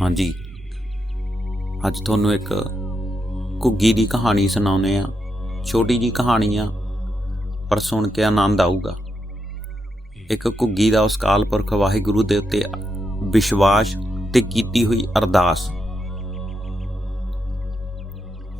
ਹਾਂਜੀ। ਅੱਜ ਤੁਹਾਨੂੰ ਇੱਕ ਘੁੱਗੀ ਦੀ ਕਹਾਣੀ ਸੁਣਾਉਨੇ ਆ ਛੋਟੀ ਜੀ ਕਹਾਣੀ ਆ, ਪਰ ਸੁਣ ਕੇ ਆਨੰਦ ਆਊਗਾ। ਇੱਕ ਘੁੱਗੀ ਦਾ ਉਸ ਕਾਲ ਪੁਰਖ ਵਾਹਿਗੁਰੂ ਦੇ ਉੱਤੇ ਵਿਸ਼ਵਾਸ ਤੇ ਕੀਤੀ ਹੋਈ ਅਰਦਾਸ।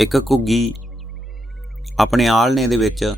ਇੱਕ ਘੁੱਗੀ ਆਪਣੇ ਆਲਣੇ ਦੇ ਵਿੱਚ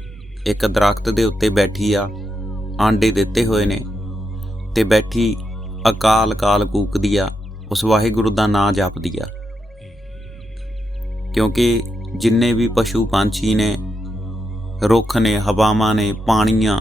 ਇੱਕ ਦਰਖਤ ਦੇ ਉੱਤੇ ਬੈਠੀ ਆ, ਆਂਡੇ ਦਿੱਤੇ ਹੋਏ ਨੇ ਤੇ ਬੈਠੀ ਅਕਾਲ ਕਾਲ ਕੂਕਦੀ ਆ। ਉਸ ਵਾਹਿਗੁਰੂ ਦਾ ਨਾਮ ਜਪਦੀ ਆ। ਕਿਉਂਕਿ ਜਿੰਨੇ ਵੀ ਪਸ਼ੂ ਪੰਛੀ ਨੇ, ਰੁੱਖ ਨੇ, ਹਵਾਵਾਂ ਨੇ, ਪਾਣੀਆਂ,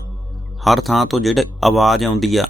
ਹਰ ਥਾਂ ਤੋਂ ਜਿਹੜੇ ਆਵਾਜ਼ ਆਉਂਦੀ ਆ,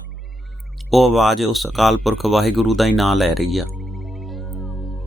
ਉਹ ਆਵਾਜ਼ ਉਸ ਅਕਾਲ ਪੁਰਖ ਵਾਹਿਗੁਰੂ ਦਾ ਹੀ ਨਾਮ ਲੈ ਰਹੀ ਆ।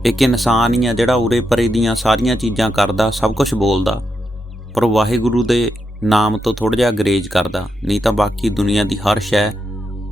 ਇੱਕ ਇਨਸਾਨ ਹੀ ਆ ਜਿਹੜਾ ਉਰੇ ਪਰੇ ਦੀਆਂ ਸਾਰੀਆਂ ਚੀਜ਼ਾਂ ਕਰਦਾ, ਸਭ ਕੁਝ ਬੋਲਦਾ, ਪਰ ਵਾਹਿਗੁਰੂ ਦੇ ਨਾਮ ਤੋਂ ਥੋੜਾ ਜਿਹਾ ਗਰੇਜ ਕਰਦਾ, ਨਹੀਂ ਤਾਂ ਬਾਕੀ ਦੁਨੀਆ ਦੀ ਹਰ ਸ਼ੈ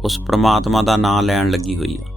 ਉਸ ਪ੍ਰਮਾਤਮਾ ਦਾ ਨਾਮ ਲੈਣ ਲੱਗੀ ਹੋਈ ਆ।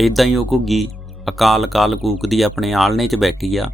ਇਦਾਂ ਹੀ ਉਹ ਘੁੱਗੀ, ਅਕਾਲ ਕਾਲ ਕੂਕਦੀ ਆਪਣੇ ਆਲਣੇ 'ਚ ਬੈਠੀ ਆ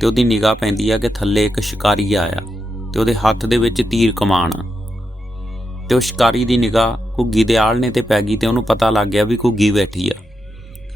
ਤੇ ਉਹਦੀ ਨਿਗਾਹ ਪੈਂਦੀ ਆ ਕਿ ਥੱਲੇ ਇੱਕ ਸ਼ਿਕਾਰੀ ਆਇਆ ਤੇ ਉਹਦੇ ਹੱਥ ਦੇ ਵਿੱਚ ਤੀਰ ਕਮਾਨ ਆ ਤੇ ਉਹ ਸ਼ਿਕਾਰੀ ਦੀ ਨਿਗਾਹ ਘੁੱਗੀ ਦੇ ਆਲਣੇ ਤੇ ਪੈ ਗਈ ਤੇ ਉਹਨੂੰ ਪਤਾ ਲੱਗ ਗਿਆ ਵੀ ਘੁੱਗੀ ਬੈਠੀ ਆ।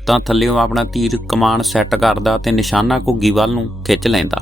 ਤਾਂ ਥੱਲੇ ਉਹ ਆਪਣਾ ਤੀਰ ਕਮਾਨ ਸੈੱਟ ਕਰਦਾ ਤੇ ਨਿਸ਼ਾਨਾ ਘੁੱਗੀ ਵੱਲ ਨੂੰ ਖਿੱਚ ਲੈਂਦਾ।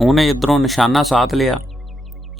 ਉਹਨੇ ਇਧਰੋਂ ਨਿਸ਼ਾਨਾ ਸਾਧ ਲਿਆ।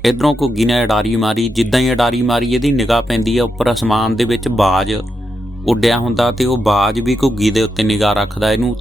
ਇਧਰੋਂ ਘੁੱਗੀ ਨੇ ਅਡਾਰੀ ਮਾਰੀ, ਜਿੱਦਾਂ ਹੀ ਅਡਾਰੀ ਮਾਰੀ, ਇਹਦੀ ਨਿਗਾਹ ਪੈਂਦੀ ਆ ਉੱਪਰ ਅਸਮਾਨ ਦੇ ਵਿੱਚ ਬਾਜ। ਉੱਡਿਆ ਹੁੰਦਾ ਤੇ ਉਹ ਬਾਜ ਵੀ ਘੁੱਗੀ ਦੇ ਉੱਤੇ ਨਿਗਾਹ ਰੱਖਦਾ, ਇਹਨੂੰ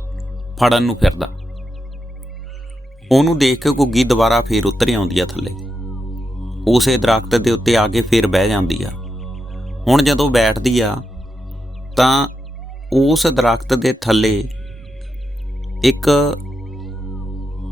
ਫੜਨ ਨੂੰ ਫਿਰਦਾ। ਉਹਨੂੰ ਦੇਖ ਕੇ ਘੁੱਗੀ ਦੁਬਾਰਾ ਫੇਰ ਉਤਰ ਆਉਂਦੀ ਆ ਥੱਲੇ। ਉਸੇ ਦਰਖਤ ਦੇ ਉੱਤੇ ਆ ਕੇ ਫੇਰ ਬਹਿ ਜਾਂਦੀ ਆ। ਹੁਣ ਜਦੋਂ ਬੈਠਦੀ ਆ, ਤਾਂ ਉਸ ਦਰਖਤ ਦੇ ਥੱਲੇ ਇੱਕ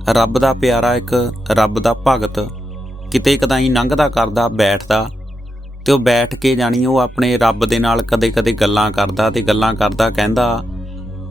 ਰੱਬ ਦਾ ਪਿਆਰਾ, ਇੱਕ ਰੱਬ ਦਾ ਭਗਤ ਕਿਤੇ ਕਦਾਈ ਲੰਘਦਾ ਕਰਦਾ ਬੈਠਦਾ ਤੇ ਉਹ ਬੈਠ ਕੇ ਜਾਣੀ ਉਹ ਆਪਣੇ ਰੱਬ ਦੇ ਨਾਲ ਕਦੇ-ਕਦੇ ਗੱਲਾਂ ਕਰਦਾ ਤੇ ਗੱਲਾਂ ਕਰਦਾ ਕਹਿੰਦਾ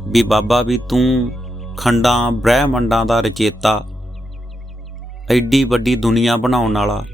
ਵੀ ਬਾਬਾ ਵੀ ਤੂੰ ਖੰਡਾਂ, ਬ੍ਰਹਿਮੰਡਾਂ ਦਾ ਰਚੇਤਾ, ਐਡੀ ਵੱਡੀ ਦੁਨੀਆ ਬਣਾਉਣ ਵਾਲਾ,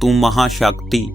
ਤੂੰ ਮਹਾ ਸ਼ਕਤੀ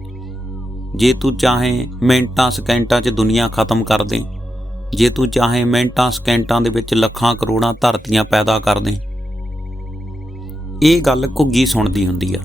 ਜੇ ਤੂੰ ਚਾਹੇ ਮਿੰਟਾਂ, ਸਕਿੰਟਾਂ 'ਚ ਦੁਨੀਆ ਖਤਮ ਕਰ ਦੇ, ਜੇ ਤੂੰ ਚਾਹੇ ਮਿੰਟਾਂ, ਸਕਿੰਟਾਂ ਦੇ ਵਿੱਚ ਲੱਖਾਂ, ਕਰੋੜਾਂ ਧਰਤੀਆਂ ਪੈਦਾ ਕਰ ਦੇ। ਇਹ ਗੱਲ ਘੁੱਗੀ ਸੁਣਦੀ ਹੁੰਦੀ ਆ।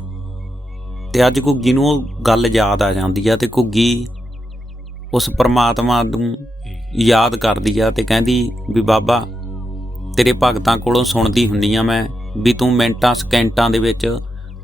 ਤੇ ਅੱਜ ਘੁੱਗੀ ਨੂੰ ਉਹ ਗੱਲ ਯਾਦ ਆ ਜਾਂਦੀ ਆ ਤੇ ਘੁੱਗੀ ਉਸ ਪਰਮਾਤਮਾ ਨੂੰ ਯਾਦ ਕਰਦੀ ਆ ਤੇ ਕਹਿੰਦੀ ਵੀ ਬਾਬਾ, ਤੇਰੇ ਭਗਤਾਂ ਕੋਲੋਂ ਸੁਣਦੀ ਹੁੰਨੀ ਆ ਮੈਂ ਵੀ ਤੂੰ ਮਿੰਟਾਂ ਸਕਿੰਟਾਂ ਦੇ ਵਿੱਚ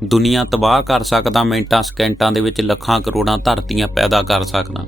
ਦੁਨੀਆ ਤਬਾਹ ਕਰ ਸਕਦਾ, ਮਿੰਟਾਂ ਸਕਿੰਟਾਂ ਦੇ ਵਿੱਚ ਲੱਖਾਂ ਕਰੋੜਾਂ ਧਰਤੀਆਂ ਪੈਦਾ ਕਰ ਸਕਦਾ।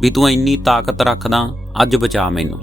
ਵੀ ਤੂੰ ਇੰਨੀ ਤਾਕਤ ਰੱਖਦਾ, ਅੱਜ ਬਚਾ ਮੈਨੂੰ।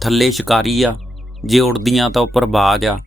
ਥੱਲੇ ਸ਼ਿਕਾਰੀ ਆ, ਜੇ ਉੜਦੀਆਂ ਤਾਂ ਉੱਪਰ ਬਾਜ ਆ,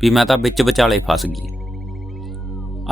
ਵੀ ਮੈਂ ਤਾਂ ਵਿੱਚ ਵਿਚਾਲੇ ਫਸ ਗਈ।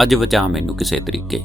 ਅੱਜ ਬਚਾ ਮੈਨੂੰ ਕਿਸੇ ਤਰੀਕੇ।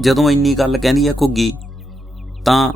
ਜਦੋਂ ਇੰਨੀ ਗੱਲ ਕਹਿੰਦੀ ਆ ਘੁੱਗੀ, ਤਾਂ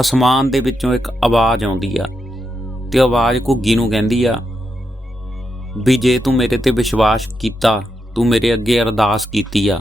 ਅਸਮਾਨ ਦੇ ਵਿੱਚੋਂ ਇੱਕ ਆਵਾਜ਼ ਆਉਂਦੀ ਆ, ਤੇ ਆਵਾਜ਼ ਘੁੱਗੀ ਨੂੰ ਕਹਿੰਦੀ ਆ, ਵੀ ਜੇ ਤੂੰ ਮੇਰੇ ਤੇ ਵਿਸ਼ਵਾਸ ਕੀਤਾ, ਤੂੰ ਮੇਰੇ ਅੱਗੇ ਅਰਦਾਸ ਕੀਤੀ ਆ,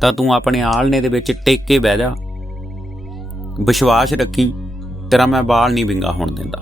ਤਾਂ ਤੂੰ ਆਪਣੇ ਆਲਣੇ ਦੇ ਵਿੱਚ ਟਿਕ ਕੇ ਬਹਿ ਜਾ। ਵਿਸ਼ਵਾਸ ਰੱਖੀ, ਤੇਰਾ ਮੈਂ ਬਾਲ ਨਹੀਂ ਵਿੰਗਾ ਹੋਣ ਦਿੰਦਾ।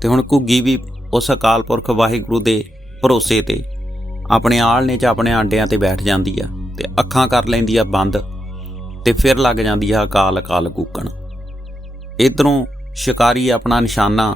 ਤੇ ਹੁਣ ਘੁੱਗੀ ਵੀ ਉਸ ਅਕਾਲ ਪੁਰਖ ਵਾਹਿਗੁਰੂ ਦੇ ਭਰੋਸੇ ਤੇ ਆਪਣੇ ਆਲਣੇ 'ਚ ਆਪਣੇ ਆਂਡਿਆਂ ਤੇ ਬੈਠ ਜਾਂਦੀ ਆ ਤੇ ਅੱਖਾਂ ਕਰ ਲੈਂਦੀ ਆ ਬੰਦ ਤੇ ਫਿਰ ਲੱਗ ਜਾਂਦੀ ਆ ਕਾਲ ਕਾਲ ਕੂਕਣ। ਇਧਰੋਂ ਸ਼ਿਕਾਰੀ ਆਪਣਾ ਨਿਸ਼ਾਨਾ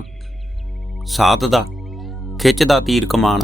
ਸਾਧ ਸਾਧਦਾ, ਖਿੱਚਦਾ ਤੀਰ ਕਮਾਨ।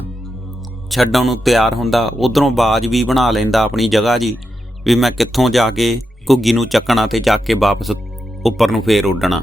ਛੱਡਣ ਨੂੰ ਤਿਆਰ ਹੁੰਦਾ ਉਧਰੋਂ ਬਾਜ ਵੀ ਬਣਾ ਲੈਂਦਾ ਆਪਣੀ ਜਗ੍ਹਾ ਜੀ ਵੀ ਮੈਂ ਕਿੱਥੋਂ ਜਾ ਕੇ ਘੁੱਗੀ ਨੂੰ ਚੱਕਣਾ ਤੇ ਜਾ ਕੇ ਵਾਪਸ ਉੱਪਰ ਨੂੰ ਫੇਰ ਉੱਡਣਾ।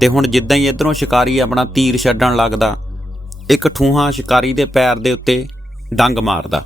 ਤੇ ਹੁਣ ਜਿੱਦਾਂ ਹੀ ਇਧਰੋਂ ਸ਼ਿਕਾਰੀ ਆਪਣਾ ਤੀਰ ਛੱਡਣ ਲੱਗਦਾ, ਇੱਕ ਠੂਹਾ ਸ਼ਿਕਾਰੀ ਦੇ ਪੈਰ ਦੇ ਉੱਤੇ ਡੰਗ ਮਾਰਦਾ।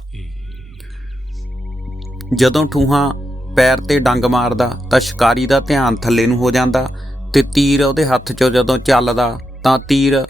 ਜਦੋਂ ਠੂਹਾ ਪੈਰ ਤੇ ਡੰਗ ਮਾਰਦਾ, ਤਾਂ ਸ਼ਿਕਾਰੀ ਦਾ ਧਿਆਨ ਥੱਲੇ ਨੂੰ ਹੋ ਜਾਂਦਾ ਤੇ ਤੀਰ ਉਹਦੇ ਹੱਥ 'ਚੋਂ ਜਦੋਂ ਚੱਲਦਾ, ਤਾਂ ਤੀਰ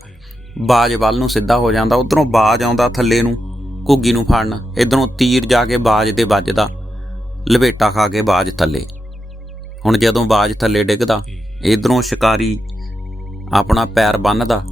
ਬਾਜ ਵੱਲ ਨੂੰ ਸਿੱਧਾ ਹੋ ਜਾਂਦਾ, ਉਧਰੋਂ ਬਾਜ ਆਉਂਦਾ ਥੱਲੇ ਨੂੰ, ਘੁੱਗੀ ਨੂੰ ਫੜਨ। ਇਧਰੋਂ ਤੀਰ ਜਾ ਕੇ ਬਾਜ ਤੇ ਵੱਜਦਾ ਲਵੇਟਾ ਖਾ ਕੇ ਬਾਜ ਥੱਲੇ। ਹੁਣ ਜਦੋਂ ਬਾਜ ਥੱਲੇ ਡਿੱਗਦਾ, ਇਧਰੋਂ ਸ਼ਿਕਾਰੀ ਆਪਣਾ ਪੈਰ ਬੰਨਦਾ,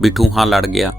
ਵੀ ਠੂਹਾ ਲੜ ਗਿਆ।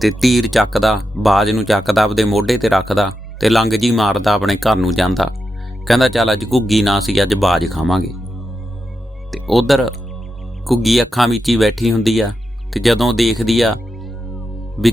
ਤੇ ਤੀਰ ਚੱਕਦਾ, ਬਾਜ ਨੂੰ ਚੱਕਦਾ, ਆਪਦੇ ਮੋਢੇ ਤੇ ਰੱਖਦਾ ਤੇ ਲੰਗ ਜੀ ਮਾਰਦਾ ਆਪਣੇ ਘਰ ਨੂੰ ਜਾਂਦਾ। ਕਹਿੰਦਾ, ਚੱਲ ਅੱਜ ਘੁੱਗੀ ਨਾ ਸੀ, ਅੱਜ ਬਾਜ ਖਾਵਾਂਗੇ। ਤੇ ਉਧਰ ਘੁੱਗੀ ਅੱਖਾਂ ਵਿੱਚ ਹੀ ਬੈਠੀ ਹੁੰਦੀ ਆ ਤੇ ਜਦੋਂ ਦੇਖਦੀ ਆ ਵੀ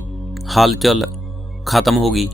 ਹਲਚਲ ਖਤਮ ਹੋ ਗਈ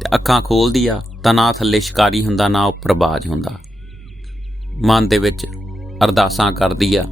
ਤੇ ਅੱਖਾਂ ਖੋਲਦੀ ਆ, ਤਾਂ ਨਾ ਥੱਲੇ ਸ਼ਿਕਾਰੀ ਹੁੰਦਾ, ਨਾ ਉੱਪਰ ਬਾਜ ਹੁੰਦਾ। ਮਨ ਦੇ ਵਿੱਚ ਅਰਦਾਸਾਂ ਕਰਦੀ ਆ।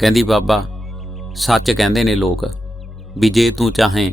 ਕਹਿੰਦੀ, ਬਾਬਾ, ਸੱਚ ਕਹਿੰਦੇ ਨੇ ਲੋਕ। ਵੀ ਜੇ ਤੂੰ ਚਾਹੇ।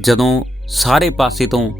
ਜਦੋਂ ਸਾਰੇ ਪਾਸੇ ਤੋਂ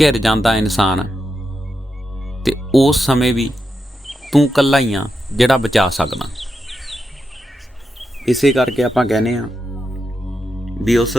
ਘਿਰ ਜਾਂਦਾ ਇਨਸਾਨ, ਤੇ ਉਸ ਸਮੇਂ ਵੀ ਤੂੰ ਇਕੱਲਾ ਹੀ ਆ ਜਿਹੜਾ ਬਚਾ ਸਕਦਾ। ਇਸੇ ਕਰਕੇ ਆਪਾਂ ਕਹਿੰਦੇ ਆ ਵੀ ਉਸ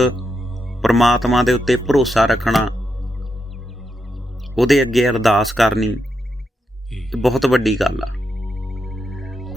ਪਰਮਾਤਮਾ ਦੇ ਉੱਤੇ ਭਰੋਸਾ ਰੱਖਣਾ ਉਹਦੇ ਅੱਗੇ ਅਰਦਾਸ ਕਰਨੀ ਬਹੁਤ ਵੱਡੀ ਗੱਲ ਆ।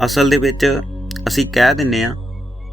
ਅਸਲ ਦੇ ਵਿੱਚ ਅਸੀਂ ਕਹਿ ਦਿੰਨੇ ਆ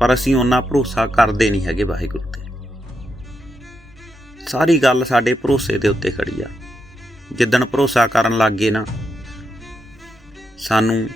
ਪਰ ਅਸੀਂ ਉਹਨਾਂ ਭਰੋਸਾ ਕਰਦੇ ਨਹੀਂ ਹੈਗੇ ਵਾਹਿਗੁਰੂ ਤੇ। ਸਾਰੀ ਗੱਲ ਸਾਡੇ ਭਰੋਸੇ ਦੇ ਉੱਤੇ ਖੜੀ ਆ। ਜਿੱਦਣ ਭਰੋਸਾ ਕਰਨ ਲੱਗ ਗਏ ਨਾ, ਸਾਨੂੰ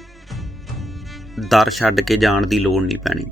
ਦਰ ਛੱਡ ਕੇ ਜਾਣ ਦੀ ਲੋੜ ਨਹੀਂ ਪੈਣੀ।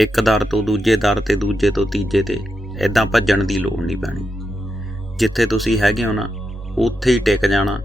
ਇੱਕ ਦਰ ਤੋਂ ਦੂਜੇ ਦਰ ਤੇ, ਦੂਜੇ ਤੋਂ ਤੀਜੇ ਤੇ ਐਦਾਂ ਭੱਜਣ ਦੀ ਲੋੜ ਨਹੀਂ ਪੈਣੀ। ਜਿੱਥੇ ਤੁਸੀਂ ਹੈਗੇ ਹੋ ਨਾ, ਉੱਥੇ ਹੀ ਟਿਕ ਜਾਣਾ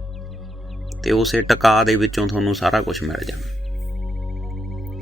ਤੇ ਉਸੇ ਟਿਕਾ ਦੇ ਵਿੱਚੋਂ ਤੁਹਾਨੂੰ ਸਾਰਾ ਕੁਝ ਮਿਲ ਜਾਣਾ।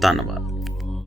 ਧੰਨਵਾਦ।